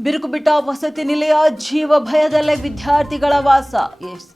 ಬಿರುಕು ಬಿಟ್ಟ ವಸತಿ ನಿಲಯ ಜೀವ ಭಯದಲ್ಲೇ ವಿದ್ಯಾರ್ಥಿಗಳ ವಾಸ. ಎಸ್.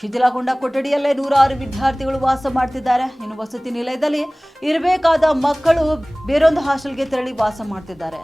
ಶಿಥಿಲಗೊಂಡ ಕೊಠಡಿಯಲ್ಲೇ ನೂರಾರು ವಿದ್ಯಾರ್ಥಿಗಳು ವಾಸ ಮಾಡ್ತಿದ್ದಾರೆ. ಇನ್ನು ವಸತಿ ನಿಲಯದಲ್ಲಿ ಇರಬೇಕಾದ ಮಕ್ಕಳು ಬೇರೊಂದು ಹಾಸ್ಟೆಲ್ಗೆ ತೆರಳಿ ವಾಸ ಮಾಡ್ತಿದ್ದಾರೆ.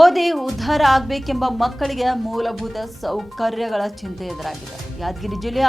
ಓದಿ ಉದ್ಧಾರ ಆಗಬೇಕೆಂಬ ಮಕ್ಕಳಿಗೆ ಮೂಲಭೂತ ಸೌಕರ್ಯಗಳ ಚಿಂತೆ ಎದುರಾಗಿದೆ. ಯಾದಗಿರಿ ಜಿಲ್ಲೆಯ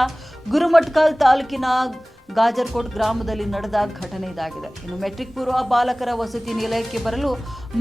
ಗುರುಮಟ್ಕಲ್ ತಾಲೂಕಿನ ಗಾಜರ್ಕೋಟ್ ಗ್ರಾಮದಲ್ಲಿ ನಡೆದ ಘಟನೆ ಇದಾಗಿದೆ. ಇನ್ನು ಮೆಟ್ರಿಕ್ ಪೂರ್ವ ಬಾಲಕರ ವಸತಿ ನಿಲಯಕ್ಕೆ ಬರಲು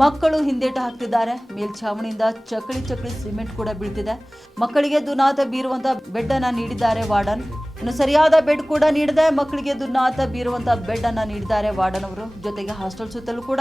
ಮಕ್ಕಳು ಹಿಂದೇಟು ಹಾಕ್ತಿದ್ದಾರೆ. ಮೇಲ್ಛಾವಣಿಯಿಂದ ಚಕಳಿ ಚಕಳಿ ಸಿಮೆಂಟ್ ಕೂಡ ಬೀಳ್ತಿದೆ. ಮಕ್ಕಳಿಗೆ ದುನಾತ ಬೀರುವಂತ ಬೆಡ್ಡನ್ನ ನೀಡಿದ್ದಾರೆ ವಾರ್ಡನ್. ಇನ್ನು ಸರಿಯಾದ ಬೆಡ್ ಕೂಡ ನೀಡದೆ. ಮಕ್ಕಳಿಗೆ ದುರ್ನಾತ ಬೀರುವಂತಹ ಬೆಡ್ ಅನ್ನ ನೀಡಿದ್ದಾರೆ ವಾರ್ಡನ್ ಅವರು ಜೊತೆಗೆ ಹಾಸ್ಟೆಲ್ ಸುತ್ತಲೂ ಕೂಡ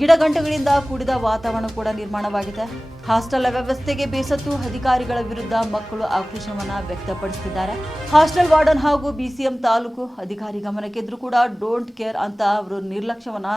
ಗಿಡಗಂಟೆಗಳಿಂದ ಕೂಡಿದ ವಾತಾವರಣ ಕೂಡ ನಿರ್ಮಾಣವಾಗಿದೆ. ಹಾಸ್ಟೆಲ್ ವ್ಯವಸ್ಥೆಗೆ ಬೇಸತ್ತು ಅಧಿಕಾರಿಗಳ ವಿರುದ್ಧ ಮಕ್ಕಳು ಆಕ್ರೋಶವನ್ನ ವ್ಯಕ್ತಪಡಿಸುತ್ತಿದ್ದಾರೆ ಹಾಸ್ಟೆಲ್ ವಾರ್ಡನ್ ಹಾಗೂ ಬಿಸಿಎಂ ತಾಲೂಕು ಅಧಿಕಾರಿ ಗಮನಕ್ಕೆ ಇದ್ರೂ ಕೂಡ ಡೋಂಟ್ ಕೇರ್ ಅಂತ ಅವರು ನಿರ್ಲಕ್ಷ್ಯವನ್ನ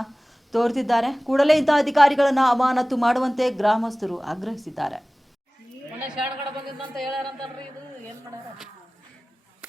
ತೋರ್ತಿದ್ದಾರೆ. ಕೂಡಲೇ ಇಂತಹ ಅಧಿಕಾರಿಗಳನ್ನ ಅಮಾನತು ಮಾಡುವಂತೆ ಗ್ರಾಮಸ್ಥರು ಆಗ್ರಹಿಸಿದ್ದಾರೆ.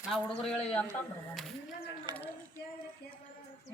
ನಾವು ಹುಡುಗರು ಹೇಳಿವಿ ಅಂತಂದ್ರೆ.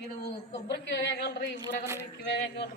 ಇದು ಒಬ್ರು ಕಿವಿಯಾಗಲ್ರಿ ಊರಾಗ ಕಿವಿಯಾಗಲ್ರಿ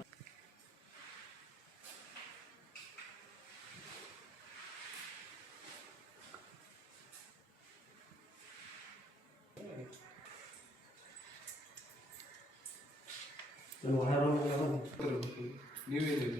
ನೀವೇನಿಲ್ಲ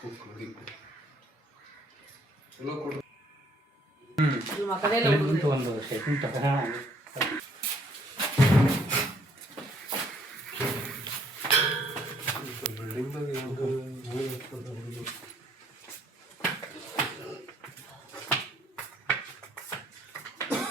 ಕೊಡಿ ಎಲ್ಲ ಕೊಡು. ಮಕ್ಕಳೇ ಒಂದು